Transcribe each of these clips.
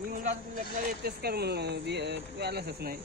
लग्नाला येतेस कर म्हणून तू आलासच नाही.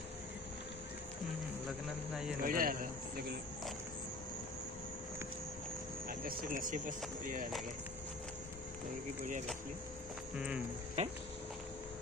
हम्म, नाही येणं मजा झालं. आलं लग्न. आदर्श नशीबच काय? मुलगी बळी बसली हम्म. हं?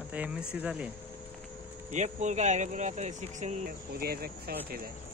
आता एम एस सी झाली. एक पोरगा आहे बरोबर आता शिक्षण पोरग्याचा कसा वाटेल? आहे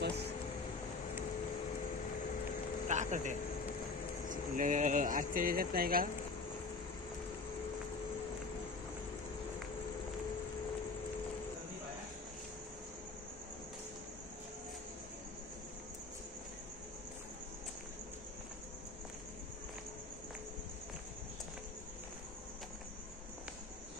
बस. असतं ते. न- आजच्या याच्यात नाही का?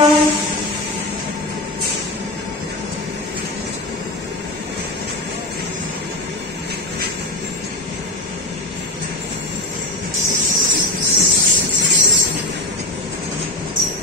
Yeah,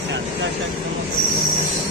that's, that's, that's, that's, that's, that's.